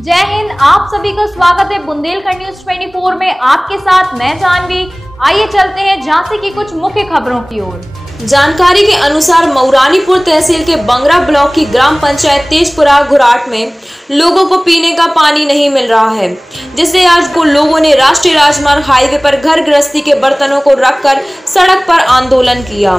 जय हिंद, आप सभी का स्वागत है बुंदेलखंड न्यूज़ 24 में। आपके साथ मैं जानवी। आइए चलते हैं झांसी की कुछ मुख्य खबरों की ओर। जानकारी के अनुसार मऊरानीपुर तहसील के बंगरा ब्लॉक की ग्राम पंचायत तेजपुरा घुराट में लोगों को पीने का पानी नहीं मिल रहा है, जिससे आज को लोगों ने राष्ट्रीय राजमार्ग हाईवे पर घर गृहस्थी के बर्तनों को रखकर सड़क पर आंदोलन किया।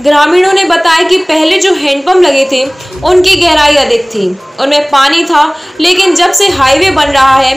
ग्रामीणों ने बताया कि पहले जो हैंडपम्प लगे थे, उनकी गहराई अधिक थी। उनमें पानी था, लेकिन जब से हाईवे बन रहा है,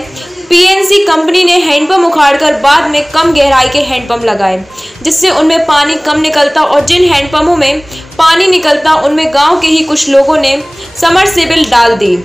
पीएनसी कंपनी ने हैंडपंप उखाड़कर बाद में कम गहराई के हैंडपंप लगाए, जिससे उनमें पानी कम निकलता और जिन हैंडपंपों में पानी निकलता, उनमें गाँव के ही कुछ लोगों ने समरसेबल डाल दी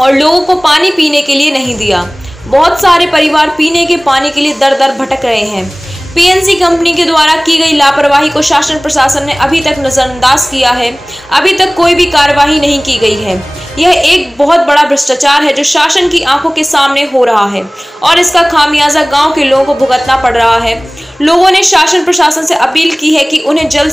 और लोगों को पानी पीने के लिए नहीं दिया। बहुत सारे परिवार पीने के पानी के लिए दर दर भटक रहे हैं। पीएनसी कंपनी के द्वारा की गई लापरवाही को शासन प्रशासन ने अभी तक नजरअंदाज किया है। अभी तक कोई भी कार्रवाई नहीं की गई है। यह एक बहुत बड़ा भ्रष्टाचार है जो शासन की आँखों के सामने हो रहा है और इसका खामियाजा गाँव के लोगों को भुगतना पड़ रहा है। लोगों ने शासन प्रशासन से अपील की है कि उन्हें जल्द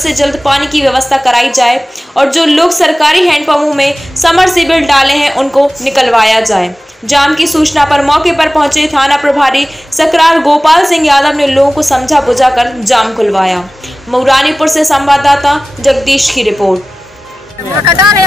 से जल्द पानी की व्यवस्था कराई जाए और जो लोग सरकारी हैंडपम्पों में समर डाले हैं उनको निकलवाया जाए। जाम की सूचना पर मौके पर पहुँचे थाना प्रभारी सकरार गोपाल सिंह यादव ने लोगों को समझा बुझा कर जाम खुलवाया। मऊरानीपुर से संवाददाता जगदीश की रिपोर्ट।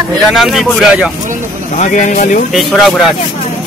मेरा नाम दीपू राजा। कहाँ के रहने वाली हो? तेजपुरा घुराट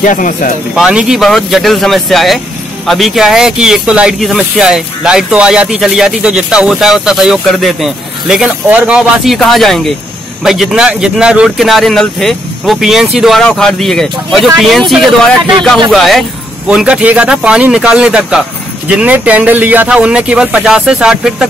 क्या समस्या है? पानी की बहुत जटिल समस्या है। अभी क्या है कि एक तो लाइट की समस्या है। लाइट तो आ जाती चली जाती तो जितना होता है उतना सहयोग कर देते हैं। लेकिन और गाँव वासी कहाँ जाएँगे? भाई जितना जितना रोड किनारे नल थे वो पीएनसी द्वारा उखाड़ दिए गए। और जो पीएनसी के द्वारा ठेका हुआ है वो उनका ठेका था पानी निकालने तक का। जिनने टेंडर लिया था उनने केवल 50 से 60 फीट तक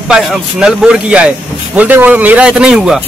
नल बोर किया है। बोलते वो मेरा इतना ही हुआ।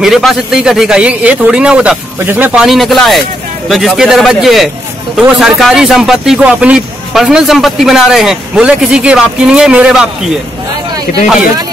मेरे पास इतना ही का ठेका ये ये थोड़ी ना होता। और जिसमें पानी निकला है तो जिसके दरवाजे है तो वो सरकारी संपत्ति को अपनी पर्सनल संपत्ति बना रहे हैं। बोले किसी के बाप की नहीं है मेरे बाप की है। कितनी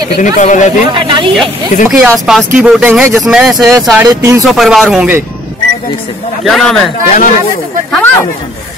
कितनी पावर जाती है? किसी के आसपास की बोटिंग है जिसमें से साढ़े तीन सौ परिवार होंगे। क्या नाम है? क्या नाम है?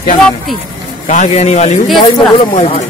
क्या नाम है? कहाँ की रहने वाली हूँ?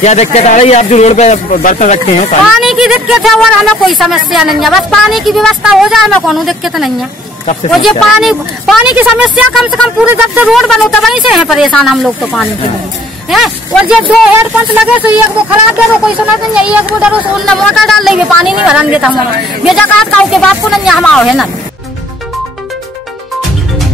क्या दिक्कत आ रही है? आप जो रोड पे बर्तन रखे हैं पानी पानी की दिक्कत है और हमें कोई समस्या नहीं है। बस पानी की व्यवस्था हो जाए हमें कोनो दिक्कत नहीं है। और ये पानी पानी की समस्या कम से कम पूरे जब से रोड बनो तो वहीं से है परेशान हम लोग तो पानी के लिए। है? और जब दो हेड पंप लगे तो एक वो खराब दे कोई सुना नहीं एक वो डरो मोटर डाल ली पानी नहीं भरन देता हम बेजा के बाप को नहीं, हम आओ, है ना?